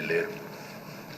లేరు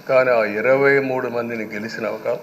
కానీ ఆ ఇరవై మూడు మందిని గెలిచినాక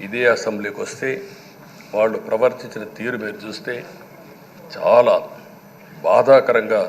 ఇదే అసెంబ్లీకి వస్తే వాళ్ళు ప్రవర్తించిన తీరు మీరు చూస్తే చాలా బాధాకరంగా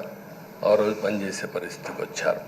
ఆ రోజు పనిచేసే పరిస్థితికి వచ్చారు.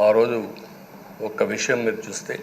ఆ రోజు ఒక్క విషయం మీరు చూస్తే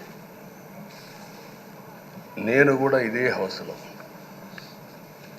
నేను కూడా ఇదే హౌస్లో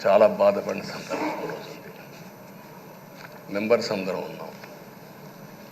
చాలా బాధపడిన సందర్భం రోజు ఉంది. మెంబర్స్ అందరం ఉన్నాం.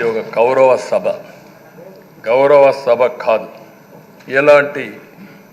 ఇది ఒక గౌరవ సభ. గౌరవ సభ కాదు. ఎలాంటి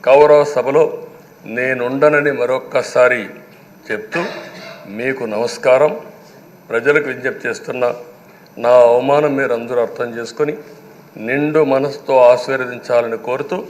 గౌరవ సభలో నేనుండనని మరొక్కసారి చెప్తూ మీకు నమస్కారం. ప్రజలకు విజ్ఞప్తి చేస్తున్నా నా అవమానం మీరు అందరూ అర్థం చేసుకొని నిండు మనసుతో ఆశీర్వదించాలని కోరుతూ